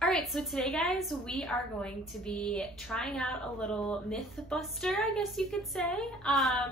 All right, so today, guys, we are going to be trying out a little myth buster, I guess you could say. Um,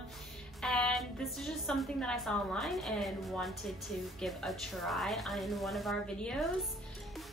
and this is just something that I saw online and wanted to give a try in one of our videos.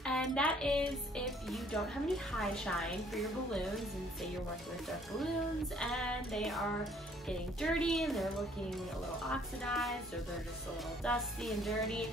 And that is if you don't have any Hi-Shine for your balloons, and say you're working with dark balloons and they are getting dirty and they're looking a little oxidized or they're just a little dusty and dirty,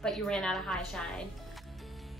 but you ran out of Hi-Shine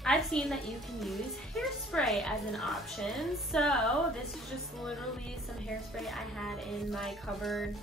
I've seen that you can use hairspray as an option. So this is just literally some hairspray I had in my cupboard.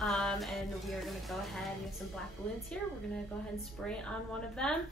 Um, and we are gonna go ahead, we have some black balloons here. We're gonna go ahead and spray on one of them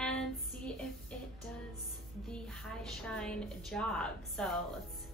and see if it does the Hi-Shine job. So let's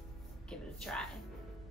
give it a try.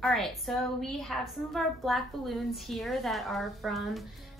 All right, so we have some of our black balloons here that are from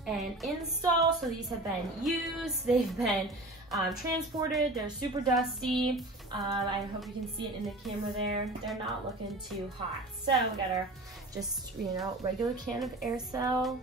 an install. So these have been used, they've been um, transported. They're super dusty. Um, I hope you can see it in the camera there. They're not looking too hot. So we got our just, you know, regular can of aerosol,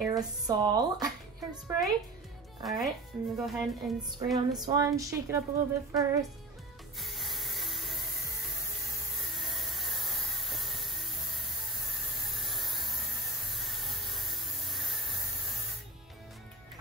aerosol hairspray. All right, I'm gonna go ahead and spray on this one. Shake it up a little bit first.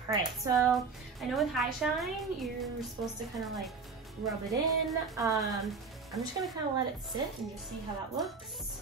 All right, so I know with Hi-Shine, you're supposed to kind of like rub it in. Um, I'm just gonna kind of let it sit and just see how that looks.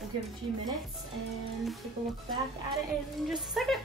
We'll give it a few minutes and take a look back at it in just a second.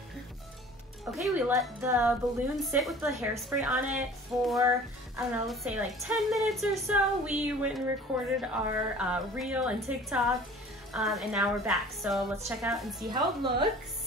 Okay, we let the balloon sit with the hairspray on it for, I don't know, let's say like 10 minutes or so. We went and recorded our uh, reel and TikTok, um, and now we're back. So let's check out and see how it looks.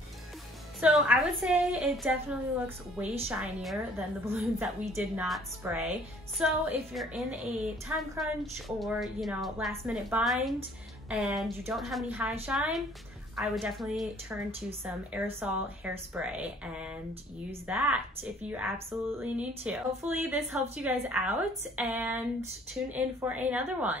So I would say it definitely looks way shinier than the balloons that we did not spray. So if you're in a time crunch or, you know, last minute bind and you don't have any Hi-Shine, I would definitely turn to some aerosol hairspray and use that if you absolutely need to. Hopefully this helped you guys out and tune in for another one.